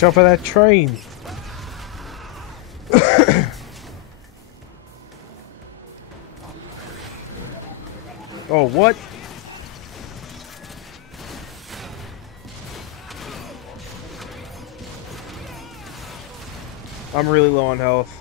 Watch of that train. oh, what? I'm really low on health.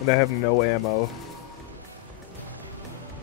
And I have no ammo.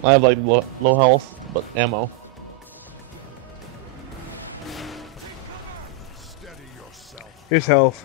I have like low, low health, but ammo. Here's health.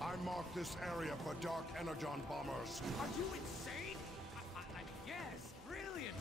I mark this area for Dark Energon bombers. Are you insane? I, I, yes, brilliant,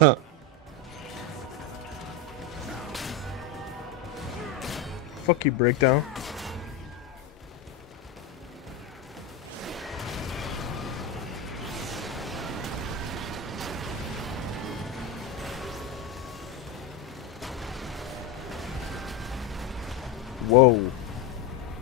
Megatron. Fuck you, breakdown.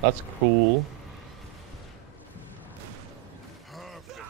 That's cool. Perfect.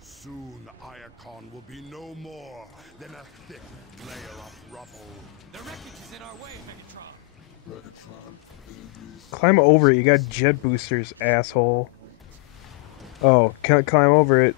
Soon Iacon will be no more than a thick layer of rubble. the wreckage is in our way, Megatron. Climb over it. You got jet boosters, asshole. Oh, can't climb over it.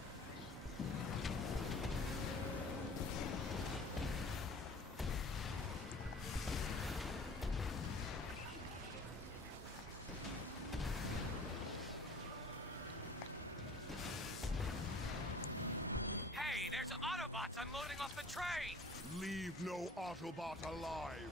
Autobots unloading off the train. Leave no Autobot alive.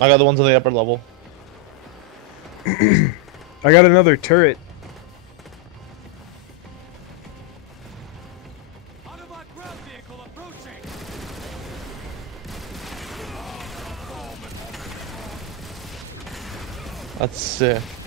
I got the ones on the upper level. I got another turret. Autobot ground vehicle approaching. That's sick. Steal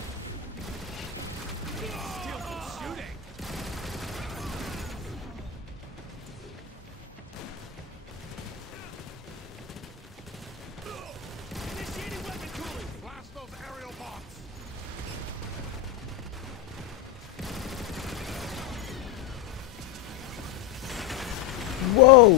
Whoa!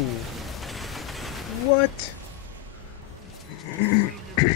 What?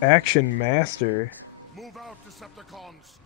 Action Master. Move out, Decepticons.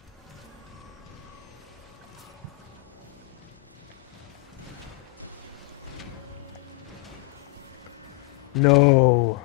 No.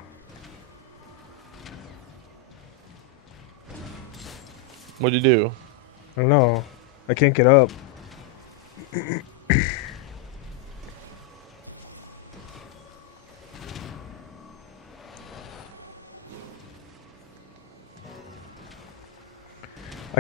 What'd you do? I don't know. I can't get up. I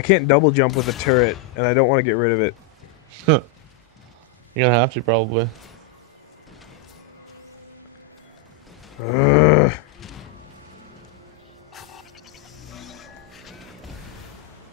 can't double jump with a turret, and I don't want to get rid of it. You're gonna have to probably. Ugh.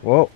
Well,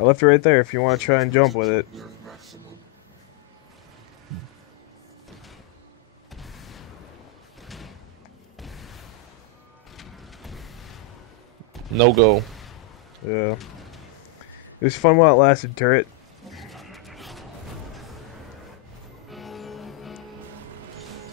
I left it right there if you want to try and jump with it. No go. Yeah. It was fun while it lasted, turret.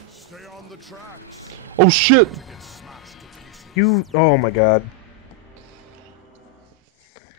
Stay on the tracks. Oh shit! Get smashed to pieces. You. Oh my god.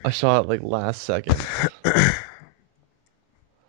I saw it like last second. You're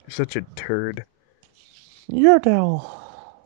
such a turd. Your Dell.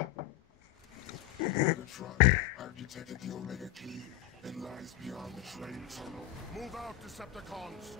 I've detected the Omega Key. It lies beyond the train tunnel. Move out, Decepticons.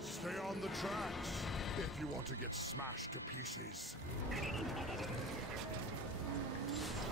Stay on the tracks if you want to get smashed to pieces. A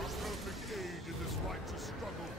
perfect aid in this righteous struggle.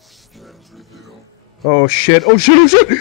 Stands reveal. Oh shit. Oh shit. Oh shit.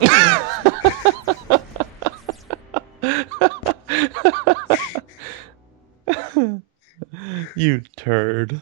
You turd.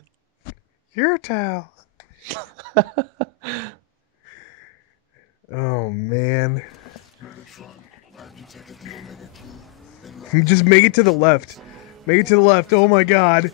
Your towel. oh man. Just make it to the left. Make it to the left. Oh my god.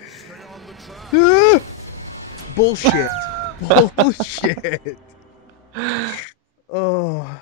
Ah! Bullshit. Bullshit. oh,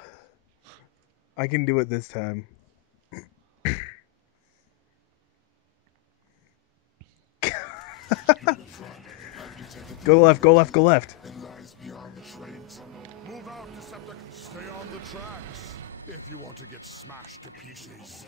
I can do it this time. go left, go left, go left. Out, if you want to get smashed to pieces.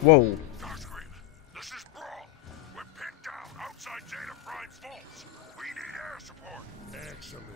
Whoa. This is Brawl. We're pinned down outside Zeta Prime's vaults. We need air support. Excellent.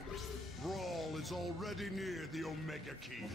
Brawl is already near the Omega Key.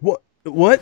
What? What?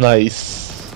Nice.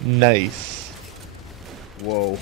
nice. Whoa.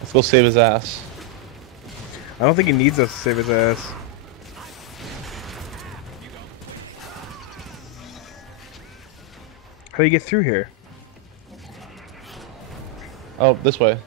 Let's go save his ass. I don't think he needs us to save his ass. How do you get through here? Oh, this way.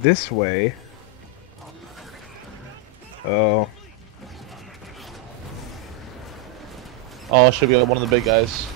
This way. Oh. Oh, should be one of the big guys.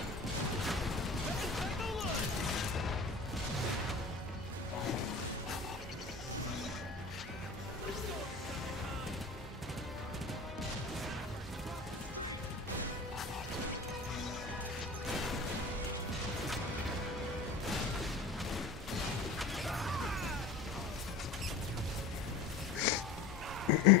Let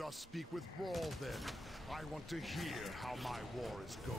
us speak with Brawl then. I want to hear how my war is going.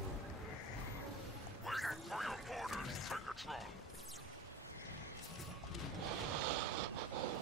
Waiting for your orders, Megatron.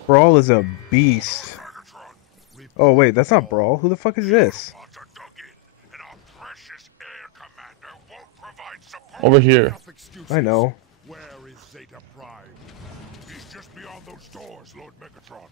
Brawl is a beast. Oh wait, that's not Brawl. Who the fuck is this? Reports are dug in, and our precious air commander won't provide support. Over here. I know. Where is Zeta Prime? He's just beyond those doors, Lord Megatron.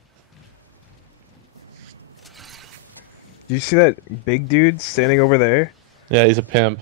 Do you see that big dude standing over there? Yeah, he's a pimp.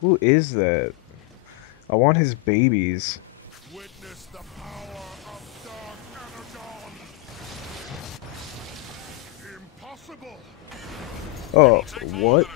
Who is that? I want his babies. Witness the power of Dark Energon. Impossible. Oh, what?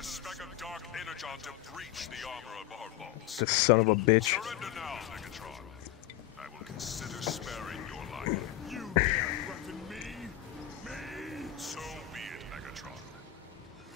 A speck of Dark Energon to breach the armor of our vaults. The son of a bitch. Surrender now, Megatron. I will consider sparing your life. You dare threaten me? Me? So be it, Megatron.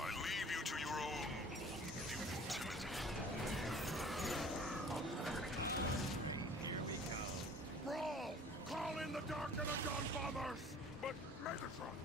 I leave you to your own futility. Brawl! Call in the Dark Energon bombers! But Megatron,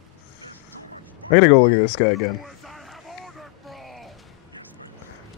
I gotta go look at this guy again.